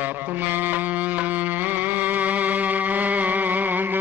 ਸਤਨਾਮ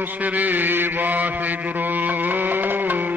ਸ੍ਰੀ ਵਾਹਿਗੁਰੂ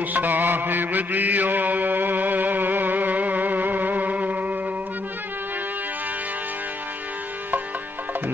ਸਾਹਿਬ ਜੀਓ।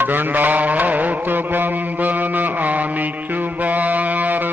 ਡੰਡਾਉਤ ਬੰਦਨ ਆਨਿਕ ਬਾਰ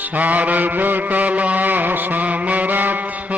ਸਰਬ ਕਲਾ ਸਮਰੱਥ।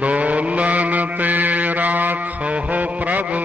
ਡੋਲਨ ਤੇ ਰਾਖੋ ਪ੍ਰਭੂ।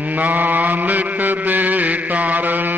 ਨਾਨਕ ਦੇ ਕਰ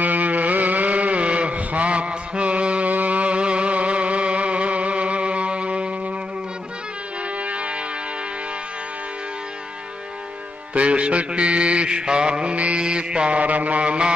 ਤਿਸ ਕੀ ਸ਼ਰਨੀ ਪਰਮਨਾ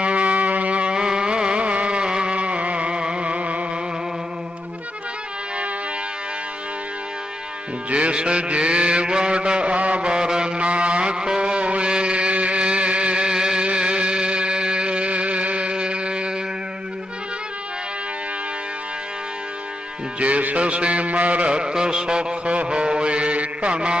ਜਿਸ ਸਿਮਰਤ ਸੁਖ ਹੋਏ ਕਣਾ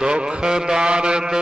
ਦੁਖ ਦਰਦ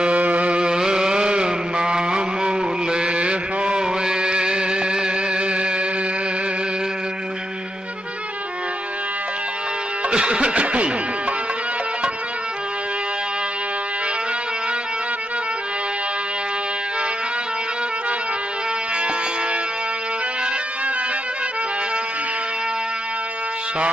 ਨਾ ਮੂਲੇ ਹੋਏ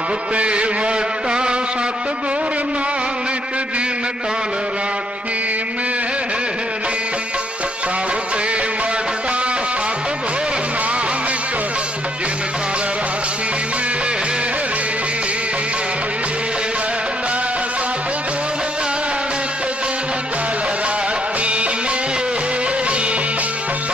ਸਭ ਤੇ ਵਟਾ ਸਤਿਗੁਰ ਨਾਨਕ ਜਿਨ ਕਲ ਰਾਖੀ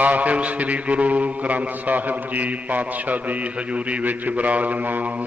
ਸਾਹਿਬ ਸ੍ਰੀ ਗੁਰੂ ਗ੍ਰੰਥ ਸਾਹਿਬ ਜੀ ਪਾਤਸ਼ਾਹ ਦੀ ਹਜ਼ੂਰੀ ਵਿੱਚ ਵਿਰਾਜਮਾਨ।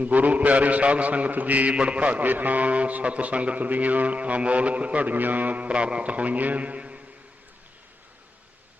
ਗੁਰੂ ਪਿਆਰੀ ਸਾਧ ਸੰਗਤ ਜੀ, ਬੜਭਾਗੇ ਹਾਂ, ਸਤ ਸੰਗਤ ਦੀਆਂ ਅਮੋਲਕ ਘੜੀਆਂ ਪ੍ਰਾਪਤ ਹੋਈਆਂ।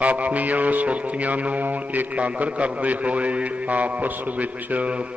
ਆਪਣੀਆਂ ਸੁਰਤੀਆਂ ਨੂੰ ਇਕਾਗਰ ਕਰਦੇ ਹੋਏ ਆਪਸ ਵਿੱਚ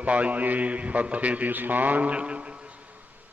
ਪਾਈਏ ਫਤਿਹ ਦੀ ਸਾਂਝ।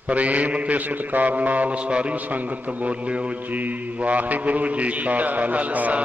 ਪ੍ਰੇਮ ਤੇ ਸਤਿਕਾਰ ਨਾਲ ਸਾਰੀ ਸੰਗਤ ਬੋਲਿਓ ਜੀ। ਵਾਹਿਗੁਰੂ ਜੀ ਕਾ ਖਾਲਸਾ।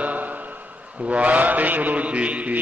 ਵਾਹਿਗੁਰੂ ਜੀ ਕੀ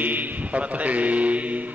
ਫਤਿਹ।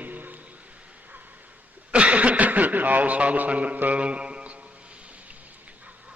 ਆਓ ਸਾਧ ਸੰਗਤ।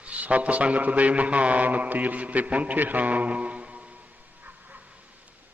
ਸਤ ਸੰਗਤ ਦੇ ਮਹਾਨ ਤੀਰਥ ਤੇ ਪਹੁੰਚੇ ਹਾਂ।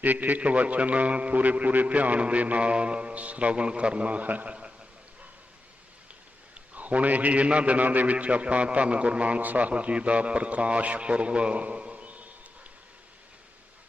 ਇੱਕ ਇੱਕ ਵਚਨ ਪੂਰੇ ਪੂਰੇ ਧਿਆਨ ਦੇ ਨਾਲ ਸ਼ਰਵਣ ਕਰਨਾ ਹੈ। ਹੁਣੇ ਹੀ ਇਹਨਾਂ ਦਿਨਾਂ ਦੇ ਵਿੱਚ ਆਪਾਂ ਧੰਨ ਗੁਰੂ ਨਾਨਕ ਸਾਹਿਬ ਜੀ ਦਾ ਪ੍ਰਕਾਸ਼ ਪੁਰਬ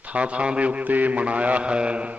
ਥਾਂ ਥਾਂ ਦੇ ਉੱਤੇ ਮਨਾਇਆ ਹੈ।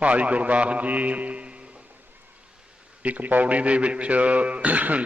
ਭਾਈ ਗੁਰਦਾਸ ਜੀ ਇੱਕ ਪੌੜੀ ਦੇ ਵਿੱਚ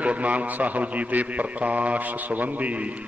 ਗੁਰੂ ਨਾਨਕ ਸਾਹਿਬ ਜੀ ਦੇ ਪ੍ਰਕਾਸ਼ ਸੰਬੰਧੀ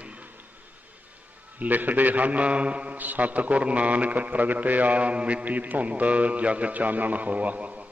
ਲਿਖਦੇ ਹਨ, ਸਤਿਗੁਰ ਨਾਨਕ ਪ੍ਰਗਟਿਆ, ਮਿੱਟੀ ਧੁੰਦ ਜਗ ਚਾਨਣ ਹੋਆ।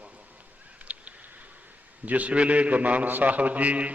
ਜਿਸ ਵੇਲੇ ਗੁਰੂ ਨਾਨਕ ਸਾਹਿਬ ਜੀ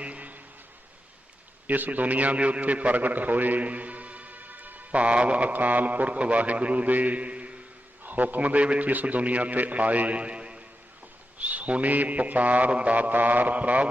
ਇਸ ਦੁਨੀਆ ਦੇ ਉੱਤੇ ਪ੍ਰਗਟ ਹੋਏ, ਭਾਵ ਅਕਾਲ ਪੁਰਖ ਵਾਹਿਗੁਰੂ ਦੇ ਹੁਕਮ ਦੇ ਵਿੱਚ ਇਸ ਦੁਨੀਆ ਤੇ ਆਏ। ਸੁਣੀ ਪੁਕਾਰ ਦਾਤਾਰ ਪ੍ਰਭ,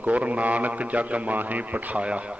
ਗੁਰ ਨਾਨਕ ਜਗ ਮਾਹੀ ਪਠਾਇਆ।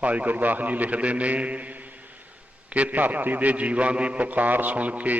ਭਾਈ ਗੁਰਦਾਸ ਜੀ ਲਿਖਦੇ ਨੇ ਕਿ ਧਰਤੀ ਦੇ ਜੀਵਾਂ ਦੀ ਪੁਕਾਰ ਸੁਣ ਕੇ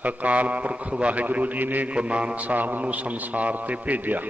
ਅਕਾਲ ਪੁਰਖ ਵਾਹਿਗੁਰੂ ਜੀ ਨੇ ਗੁਰੂ ਨਾਨਕ ਸਾਹਿਬ ਨੂੰ ਸੰਸਾਰ ਤੇ ਭੇਜਿਆ।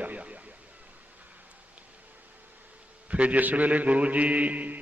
ਫਿਰ ਜਿਸ ਵੇਲੇ ਗੁਰੂ ਜੀ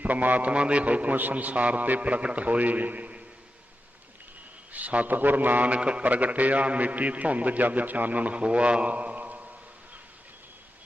ਪ੍ਰਮਾਤਮਾ ਦੇ ਹੁਕਮ ਸੰਸਾਰ ਤੇ ਪ੍ਰਗਟ ਹੋਏ, ਸਤਿਗੁਰ ਨਾਨਕ ਪ੍ਰਗਟਿਆ, ਮਿੱਟੀ ਧੁੰਦ ਜਗ ਚਾਨਣ ਹੋਆ,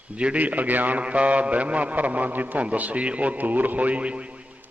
ਜਿਹੜੀ ਅਗਿਆਨਤਾ ਵਹਿਮਾਂ ਭਰਮਾਂ ਦੀ ਧੁੰਦ ਸੀ, ਉਹ ਦੂਰ ਹੋਈ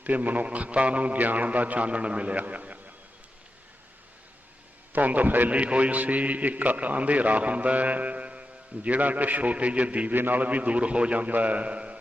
ਤੇ ਮਨੁੱਖਤਾ ਨੂੰ ਗਿਆਨ ਦਾ ਚਾਨਣ ਮਿਲਿਆ। ਧੁੰਦ ਫੈਲੀ ਹੋਈ ਸੀ, ਇੱਕ ਅੰਧੇਰਾ ਹੁੰਦਾ ਹੈ, ਜਿਹੜਾ ਕਿ ਛੋਟੇ ਜਿਹੇ ਦੀਵੇ ਨਾਲ ਵੀ ਦੂਰ ਹੋ ਜਾਂਦਾ ਹੈ।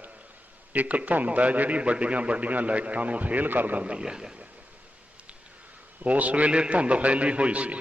ਇੱਕ ਧੁੰਦ ਹੈ ਜਿਹੜੀ ਵੱਡੀਆਂ ਵੱਡੀਆਂ ਲਾਈਟਾਂ ਨੂੰ ਫੇਲ ਕਰ ਦਿੰਦੀ ਹੈ। ਉਸ ਵੇਲੇ ਧੁੰਦ ਫੈਲੀ ਹੋਈ ਸੀ,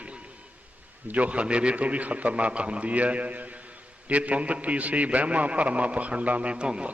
ਜੋ ਹਨੇਰੇ ਤੋਂ ਵੀ ਖਤਰਨਾਕ ਹੁੰਦੀ ਹੈ। ਇਹ ਧੁੰਦ ਕੀ ਸੀ? ਵਹਿਮਾਂ ਭਰਮਾਂ ਪਖੰਡਾਂ ਦੀ ਧੁੰਦ।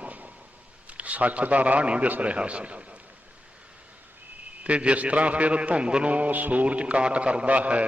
ਸੱਚ ਦਾ ਰਾਹ ਨਹੀਂ ਦਿਸ ਰਿਹਾ ਸੀ। ਤੇ ਜਿਸ ਤਰ੍ਹਾਂ ਫਿਰ ਧੁੰਦ ਨੂੰ ਸੂਰਜ ਕਾਟ ਕਰਦਾ ਹੈ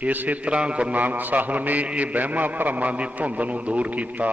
ਇਸੇ ਤਰ੍ਹਾਂ ਗੁਰੂ ਨਾਨਕ ਸਾਹਿਬ ਨੇ ਇਹ ਵਹਿਮਾਂ ਭਰਮਾਂ ਦੀ ਧੁੰਦ ਨੂੰ ਦੂਰ ਕੀਤਾ।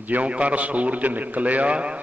ਜਿਉਂ ਕਰ ਸੂਰਜ ਨਿਕਲਿਆ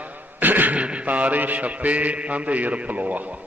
ਤਾਰੇ ਛਪੇ ਅੰਧੇਰ ਫਲੋਆ।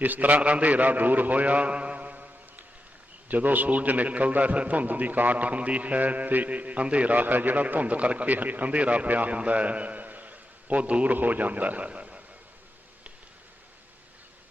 ਇਸ ਤਰ੍ਹਾਂ ਅੰਧੇਰਾ ਦੂਰ ਹੋਇਆ। ਜਦੋਂ ਸੂਰਜ ਨਿਕਲਦਾ ਹੈ, ਫਿਰ ਧੁੰਦ ਦੀ ਕਾਟ ਹੁੰਦੀ ਹੈ ਤੇ ਅੰਧੇਰਾ ਹੈ ਜਿਹੜਾ ਧੁੰਦ ਕਰਕੇ ਅੰਧੇਰਾ ਪਿਆ ਹੁੰਦਾ ਹੈ ਉਹ ਦੂਰ ਹੋ ਜਾਂਦਾ ਹੈ।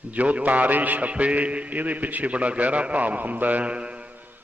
ਜੋ ਤਾਰੇ ਛਪੇ, ਇਹਦੇ ਪਿੱਛੇ ਬੜਾ ਗਹਿਰਾ ਭਾਵ ਹੁੰਦਾ ਹੈ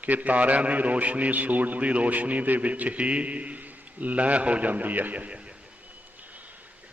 ਕਿ ਤਾਰਿਆਂ ਦੀ ਰੋਸ਼ਨੀ ਸੂਰਜ ਦੀ ਰੋਸ਼ਨੀ ਦੇ ਵਿੱਚ ਹੀ ਲੈ ਹੋ ਜਾਂਦੀ ਹੈ।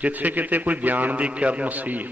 ਜਿੱਥੇ ਕਿਤੇ ਕੋਈ ਗਿਆਨ ਦੀ ਕਿਰਨ ਸੀ,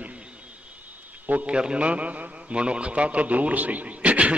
ਉਹ ਕਿਰਨ ਮਨੁੱਖਤਾ ਤੋਂ ਦੂਰ ਸੀ।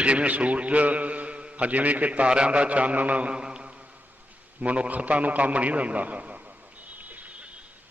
ਜਿਵੇਂ ਸੂਰਜ ਆ ਜਿਵੇਂ ਕਿ ਤਾਰਿਆਂ ਦਾ ਚਾਨਣ ਮਨੁੱਖਤਾ ਨੂੰ ਕੰਮ ਨਹੀਂ ਦਿੰਦਾ।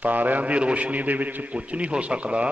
ਤਾਰਿਆਂ ਦੀ ਰੋਸ਼ਨੀ ਦੇ ਵਿੱਚ ਕੁਝ ਨਹੀਂ ਹੋ ਸਕਦਾ।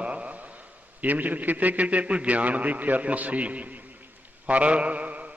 ਇਵੇਂ ਕਿ ਕਿਤੇ ਕਿਤੇ ਕੋਈ ਗਿਆਨ ਦੀ ਕਿਰਨ ਸੀ, ਪਰ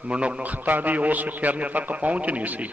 ਮਨੁੱਖਤਾ ਦੀ ਉਸ ਕਿਰਨ ਤੱਕ ਪਹੁੰਚ ਨਹੀਂ ਸੀ।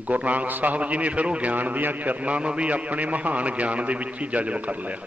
ਗੁਰੂ ਨਾਨਕ ਸਾਹਿਬ ਜੀ ਨੇ ਫਿਰ ਉਹ ਗਿਆਨ ਦੀਆਂ ਕਿਰਨਾਂ ਨੂੰ ਵੀ ਆਪਣੇ ਮਹਾਨ ਗਿਆਨ ਦੇ ਵਿੱਚ ਹੀ ਜਜ਼ਬ ਕਰ ਲਿਆ।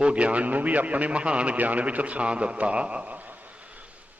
ਉਹ ਗਿਆਨ ਨੂੰ ਵੀ ਆਪਣੇ ਮਹਾਨ ਗਿਆਨ ਵਿੱਚ ਥਾਂ ਦਿੱਤਾ।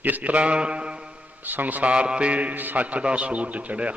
ਇਸ ਤਰ੍ਹਾਂ ਸੰਸਾਰ ਤੇ ਸੱਚ ਦਾ ਸੂਰਜ ਚੜਿਆ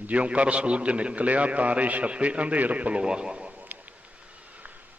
ਜਿਉਂ ਕਰ ਸੂਰਜ ਨਿਕਲਿਆ, ਤਾਰੇ ਛਪੇ, ਅੰਧੇਰ ਪਲੋਆ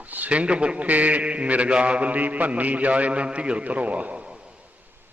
ਸਿੰਘ ਬੁੱਕੇ ਮਿਰਗਾਵਲੀ ਭੰਨੀ ਜਾਏ ਨਾ ਧੀਰ ਧਰੋਆ।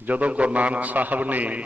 ਜਦੋਂ ਗੁਰੂ ਨਾਨਕ ਸਾਹਿਬ ਨੇ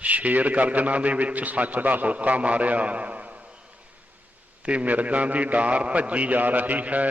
ਸ਼ੇਰ ਗਰਜਨਾ ਦੇ ਵਿੱਚ ਸੱਚ ਦਾ ਹੋਕਾ ਮਾਰਿਆ ਤੇ ਮਿਰਗਾਂ ਦੀ ਡਾਰ ਭੱਜੀ ਜਾ ਰਹੀ ਹੈ,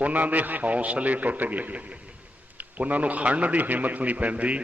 ਉਹਨਾਂ ਦੇ ਹੌਸਲੇ ਟੁੱਟ ਗਏ। ਉਹਨਾਂ ਨੂੰ ਖੜਨ ਦੀ ਹਿੰਮਤ ਨਹੀਂ ਪੈਂਦੀ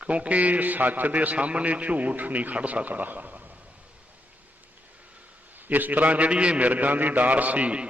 ਕਿਉਂਕਿ ਸੱਚ ਦੇ ਸਾਹਮਣੇ ਝੂਠ ਨਹੀਂ ਖੜ ਸਕਦਾ। ਇਸ ਤਰ੍ਹਾਂ ਜਿਹੜੀ ਇਹ ਮਿਰਗਾਂ ਦੀ ਡਾਰ ਸੀ,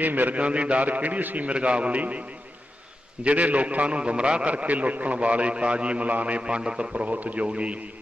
ਇਹ ਮਿਰਗਾਂ ਦੀ ਡਾਰ ਕਿਹੜੀ ਸੀ ਮਿਰਗਾਵਲੀ? ਜਿਹੜੇ ਲੋਕਾਂ ਨੂੰ ਗਮਰਾਹ ਕਰਕੇ ਲੁੱਟਣ ਵਾਲੇ ਕਾਜੀ ਮਲਾਣੇ ਪੰਡਤ ਪ੍ਰੋਹਤ ਜੋਗੀ।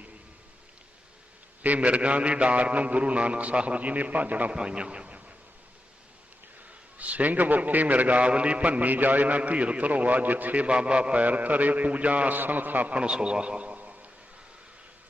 ਇਹ ਮਿਰਗਾਂ ਦੀ ਡਾਰ ਨੂੰ ਗੁਰੂ ਨਾਨਕ ਸਾਹਿਬ ਜੀ ਨੇ ਭਾਜੜਾਂ ਪਾਈਆਂ। ਸਿੰਘ ਬੁੱਕੇ ਮਿਰਗਾਵਲੀ ਭੰਨੀ ਜਾਏ ਨਾ ਧੀਰ ਧਰੋਆ, ਜਿੱਥੇ ਬਾਬਾ ਪੈਰ ਧਰੇ ਪੂਜਾ ਆਸਣ ਥਾਪਣ ਸੋਆ।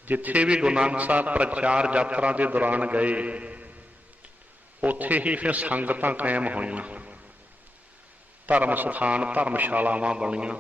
ਜਿੱਥੇ ਵੀ ਗੁਰੂ ਨਾਨਕ ਸਾਹਿਬ ਪ੍ਰਚਾਰ ਯਾਤਰਾ ਦੇ ਦੌਰਾਨ ਗਏ ਉੱਥੇ ਹੀ ਫਿਰ ਸੰਗਤਾਂ ਕਾਇਮ ਹੋਈਆਂ। ਧਰਮ ਸਥਾਨ, ਧਰਮਸ਼ਾਲਾਵਾਂ ਬਣੀਆਂ।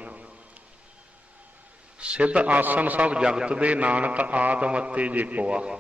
ਸਿੱਧ ਆਸਨ ਸਭ ਜਗਤ ਦੇ ਨਾਨਕ ਆਦਮ ਅਤੇ ਜੇ ਕੋਆ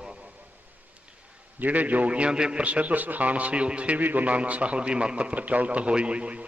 ਜਿਹੜੇ ਜੋਗੀਆਂ ਦੇ ਪ੍ਰਸਿੱਧ ਸਥਾਨ ਸੀ, ਉੱਥੇ ਵੀ ਗੁਰੂ ਨਾਨਕ ਸਾਹਿਬ ਦੀ ਮੱਤ ਪ੍ਰਚਲਿਤ ਹੋਈ।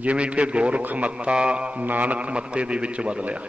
ਜਿਵੇਂ ਕਿ ਗੋਰਖ ਮੱਤਾ ਨਾਨਕ ਮੱਤੇ ਦੇ ਵਿੱਚ ਬਦਲਿਆ।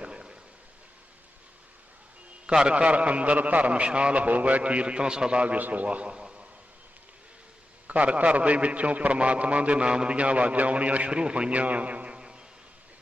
ਘਰ ਘਰ ਅੰਦਰ ਧਰਮਸ਼ਾਲ ਹੋਵੇ, ਕੀਰਤਨ ਸਦਾ ਵਿਸੋਆ। ਘਰ ਘਰ ਦੇ ਵਿੱਚੋਂ ਪ੍ਰਮਾਤਮਾ ਦੇ ਨਾਮ ਦੀਆਂ ਆਵਾਜ਼ਾਂ ਆਉਣੀਆਂ ਸ਼ੁਰੂ ਹੋਈਆਂ।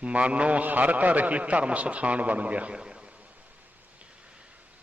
ਮਾਨੋ ਹਰ ਘਰ ਹੀ ਧਰਮ ਸਥਾਨ ਬਣ ਗਿਆ।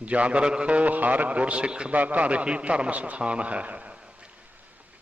ਯਾਦ ਰੱਖੋ, ਹਰ ਗੁਰਸਿੱਖ ਦਾ ਘਰ ਹੀ ਧਰਮ ਸਥਾਨ ਹੈ।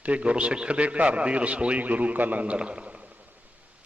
ਤੇ ਗੁਰਸਿੱਖ ਦੇ ਘਰ ਦੀ ਰਸੋਈ ਗੁਰੂ ਕਾ ਲੰਗਰ।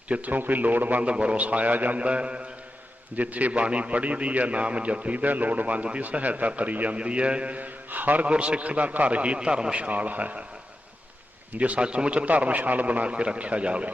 ਜਿੱਥੋਂ ਕੋਈ ਲੋੜਵੰਦ ਵਰੋਸਾਇਆ ਜਾਂਦਾ ਹੈ, ਜਿੱਥੇ ਬਾਣੀ ਪੜ੍ਹੀ ਦੀ ਹੈ, ਨਾਮ ਜਪੀਦਾ ਲੋੜਵੰਦ ਦੀ ਸਹਾਇਤਾ ਕਰੀ ਜਾਂਦੀ ਹੈ, ਹਰ ਗੁਰਸਿੱਖ ਦਾ ਘਰ ਹੀ ਧਰਮਸ਼ਾਲ ਹੈ। ਜੇ ਸੱਚਮੁੱਚ ਧਰਮਸ਼ਾਲ ਬਣਾ ਕੇ ਰੱਖਿਆ ਜਾਵੇ।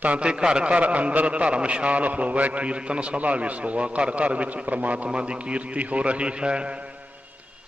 ਤਾਂ ਤੇ ਘਰ ਘਰ ਅੰਦਰ ਧਰਮਸ਼ਾਲ ਹੋਵੇ, ਕੀਰਤਨ ਸਦਾ ਵਿਸੋਆ ਘਰ ਘਰ ਵਿੱਚ ਪ੍ਰਮਾਤਮਾ ਦੀ ਕੀਰਤੀ ਹੋ ਰਹੀ ਹੈ।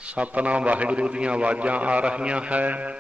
ਸਤਨਾਮ ਵਾਹਿਗੁਰੂ ਦੀਆਂ ਆਵਾਜ਼ਾਂ ਆ ਰਹੀਆਂ ਹੈ।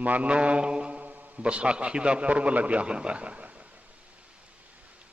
ਮਾਨੋ ਵਿਸਾਖੀ ਦਾ ਪੁਰਬ ਲੱਗਿਆ ਹੁੰਦਾ ਹੈ।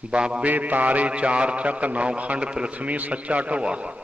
ਬਾਬੇ ਤਾਰੇ ਚਾਰ ਚੱਕ ਨੌ ਖੰਡ ਪ੍ਰਥਮੀ ਸੱਚਾ ਢੋਆ।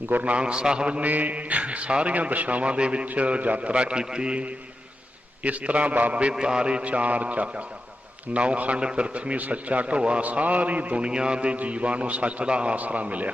ਗੁਰੂ ਨਾਨਕ ਸਾਹਿਬ ਨੇ ਸਾਰੀਆਂ ਦਿਸ਼ਾਵਾਂ ਦੇ ਵਿੱਚ ਯਾਤਰਾ ਕੀਤੀ। ਇਸ ਤਰ੍ਹਾਂ ਬਾਬੇ ਤਾਰੇ ਚਾਰ ਚੱਕ, ਨੌ ਖੰਡ ਪ੍ਰਥਮੀ ਸੱਚਾ ਢੋਆ, ਸਾਰੀ ਦੁਨੀਆ ਦੇ ਜੀਵਾਂ ਨੂੰ ਸੱਚ ਦਾ ਆਸਰਾ ਮਿਲਿਆ।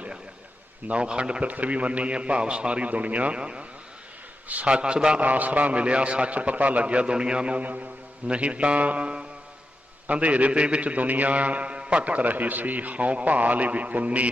ਨੌ ਖੰਡ ਪ੍ਰਥਵੀ ਮੰਨੀ ਹੈ, ਭਾਵ ਸਾਰੀ ਦੁਨੀਆ ਸੱਚ ਦਾ ਆਸਰਾ ਮਿਲਿਆ, ਸੱਚ ਪਤਾ ਲੱਗਿਆ ਦੁਨੀਆ ਨੂੰ। ਨਹੀਂ ਤਾਂ ਅੰਧੇਰੇ ਦੇ ਵਿੱਚ ਦੁਨੀਆ ਭਟਕ ਰਹੀ ਸੀ, ਹਉ ਭਾਲ ਵਿਕੁੰਨੀ